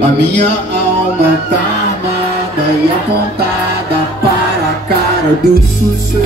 A minha alma tá armada e apontada para a cara do sucesso.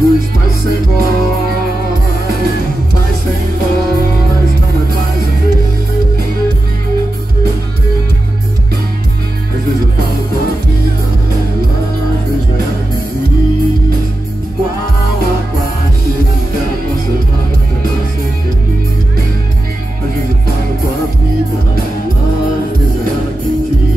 Os pais sem voz.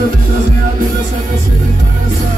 também das minhas dúvidas Só você me tá nessa.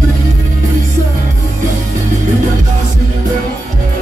Brisa E o metal se me deu